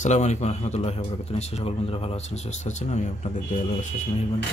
আসসালামু আলাইকুম রহমতুল্লাহ বরকত নিশ্চয়ই সকল বন্ধুরা ভালো আছেন, সুস্থ আছেন। আমি আপনাদের দয়ালু শেষ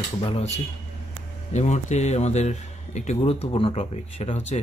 খুব ভালো আছি। এই মুহূর্তে আমাদের একটি গুরুত্বপূর্ণ টপিক সেটা হচ্ছে,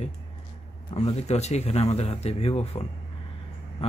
আমরা দেখতে পাচ্ছি এখানে আমাদের হাতে ভিভো ফোন।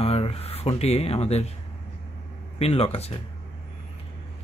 আর ফোনটি আমাদের পিন লক আছে।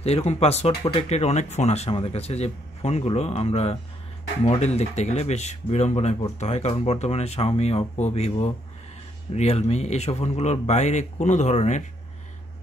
তো এরকম পাসওয়ার্ড প্রোটেক্টেড অনেক ফোন আসে আমাদের কাছে। যে ফোনগুলো আমরা মডেল দেখতে গেলে বেশ বিড়ম্বনায় পড়তে হয়। কারণ বর্তমানে শাওমি অপো ভিভো রিয়েলমি এইসব ফোনগুলোর বাইরে কোনো ধরনের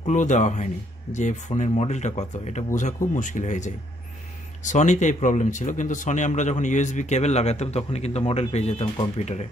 ক্লু দেওয়া হয়নি যে ফোনের মডেলটা কত। এটা বোঝা খুব মুশকিল হয়ে যায়। সনিতে এই প্রবলেম ছিল, কিন্তু সনি আমরা যখন ইউএসবি কেবল লাগাতাম, তখনই কিন্তু মডেল পেয়ে যেতাম কম্পিউটারে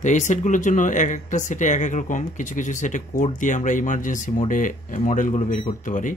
তো এই সেটগুলোর জন্য এক একটা সেটে এক এক রকম, কিছু কিছু সেটে কোড দিয়ে আমরা ইমার্জেন্সি মোডে মডেলগুলো বের করতে পারি।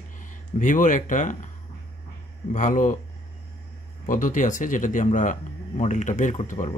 ভিভোর একটা ভালো পদ্ধতি আছে, যেটা দিয়ে আমরা মডেলটা বের করতে পারব।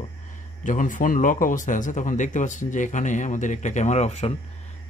যখন ফোন লক অবস্থায় আছে, তখন দেখতে পাচ্ছেন যে এখানে আমাদের একটা ক্যামেরা অপশন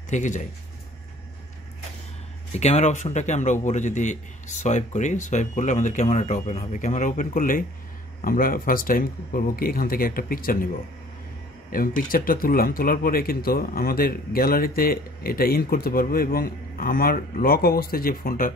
থেকে যায়। এই ক্যামেরা অপশনটাকে আমরা উপরে যদি সোয়াইপ করি সোয়াইপ করলে আমাদের ক্যামেরাটা ওপেন হবে। ক্যামেরা ওপেন করলেই আমরা ফার্স্ট টাইম করব কি, এখান থেকে একটা পিকচার নিব। এবং পিকচারটা তুললাম, তোলার পরে কিন্তু আমাদের গ্যালারিতে এটা ইন করতে পারব এবং আমার লক অবস্থায় যে ফোনটা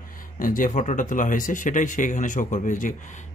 যে ফটোটা তোলা হয়েছে, সেটাই সে এখানে শো করবে। যে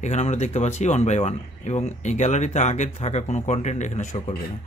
এখানে আমরা দেখতে পাচ্ছি ওয়ান বাই ওয়ান এবং এই গ্যালারিতে আগের থাকা কোনো কন্টেন্ট এখানে শো করবে না।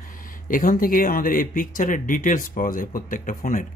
এখান থেকে আমাদের এই পিকচারের ডিটেলস পাওয়া যায় প্রত্যেকটা ফোনের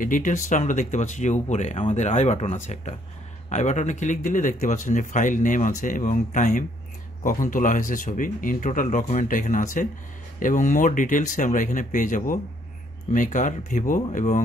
এই ডিটেলসটা আমরা দেখতে পাচ্ছি যে উপরে আমাদের আই বাটন আছে একটা। আই বাটনে ক্লিক দিলে দেখতে পাচ্ছেন যে ফাইল নেম আছে এবং টাইম কখন তোলা হয়েছে ছবি ইন টোটাল ডকুমেন্টটা এখানে আছে এবং মোর ডিটেলসে আমরা এখানে পেয়ে যাব মেকার ভিভো এবং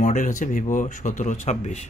মডেল হচ্ছে ভিভো সতেরো ছাব্বিশ।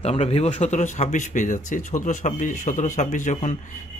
তো আমরা ভিভো সতেরো ছাব্বিশ পেয়ে যাচ্ছি। সতেরো ছাব্বিশ সতেরো ছাব্বিশ যখন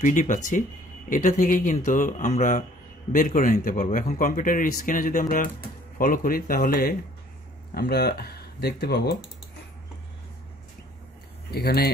পিডি পাচ্ছি, এটা থেকেই কিন্তু আমরা বের করে নিতে পারব। এখন কম্পিউটারের স্ক্রিনে যদি আমরা ফলো করি, তাহলে আমরা দেখতে পাব। এখানে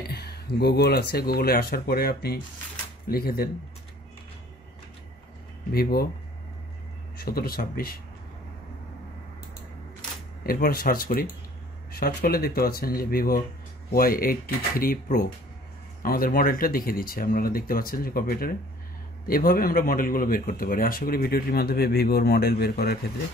গুগল আছে। গুগলে আসার পরে আপনি লিখে দেন ভিভো সতেরো ছাব্বিশ। এরপরে সার্চ করি। সার্চ করলে দেখতে পাচ্ছেন যে Vivo Y eighty three pro আমাদের মডেলটা দেখে দিচ্ছে। আপনারা দেখতে পাচ্ছেন যে কম্পিউটারে এভাবে আমরা মডেলগুলো বের করতে পারি। আশা করি ভিডিওটির মাধ্যমে ভিভোর মডেল বের করার ক্ষেত্রে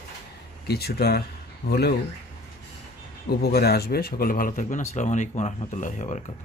কিছুটা হলেও উপকারে আসবে। সকলে ভালো থাকবেন। আসসালামু আলাইকুম রহমতুল্লাহ বারকাত